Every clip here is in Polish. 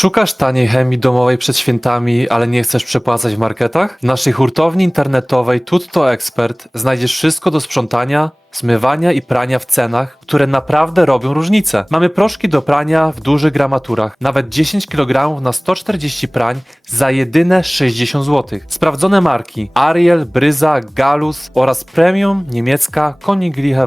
Szukasz taniej chemii domowej przed świętami, ale nie chcesz przepłacać w marketach? W naszej hurtowni internetowej Tutto Expert znajdziesz wszystko do sprzątania, zmywania i prania w cenach, które naprawdę robią różnicę. Mamy proszki do prania w dużych gramaturach, nawet 10 kg na 140 prań za jedyne 60 zł. Sprawdzone marki Ariel, Bryza, Galus oraz premium niemiecka Koninklijke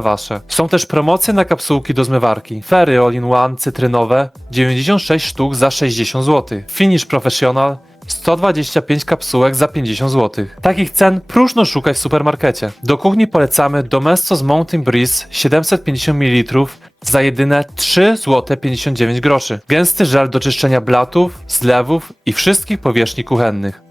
Wasze. Są też promocje na kapsułki do zmywarki. Ferry All-in-One cytrynowe 96 sztuk za 60 zł. Finish Professional 125 kapsułek za 50 zł. Takich cen próżno szukać w supermarkecie. Do kuchni polecamy Domestos Mountain Breeze 750 ml za jedyne 3 zł 59 groszy. Gęsty żel do czyszczenia blatów, zlewów i wszystkich powierzchni kuchennych.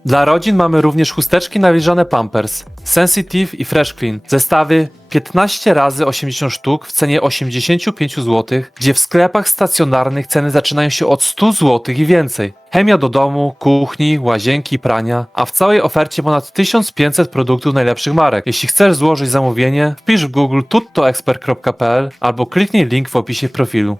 Dla rodzin mamy również chusteczki nawilżane Pampers, Sensitive i Fresh Clean. Zestawy 15 razy 80 sztuk w cenie 85 zł, gdzie w sklepach stacjonarnych ceny zaczynają się od 100 zł i więcej. Chemia do domu, kuchni, łazienki, prania, a w całej ofercie ponad 1500 produktów najlepszych marek. Jeśli chcesz złożyć zamówienie, wpisz w Google tuttoexpert.pl albo kliknij link w opisie profilu.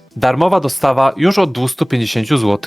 Darmowa dostawa już od 250 zł.